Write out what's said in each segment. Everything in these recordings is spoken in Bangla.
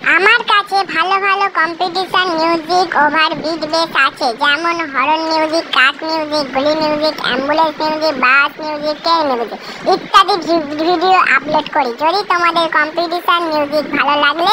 আমার কাছে ভালো ভালো competition music over beat bass আছে। যেমন হরন মিউজিক কাট মিউজিক গুলি music ambulance music bus music train music ইত্যাদি ভিডিও আপলোড করি। যদি তোমাদের কম্পিটিশন মিউজিক ভালো লাগলে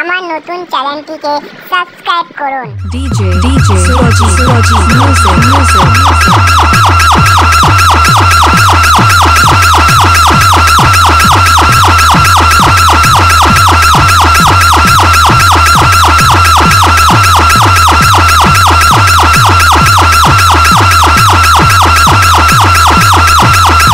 আমার নতুন চ্যানেলটিকে সাবস্ক্রাইব করুন।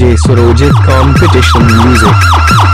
DJ Surojit Competition Music.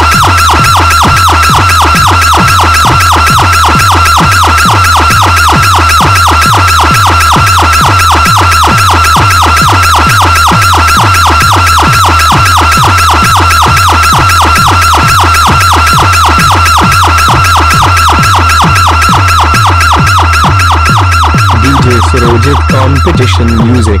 Competition Music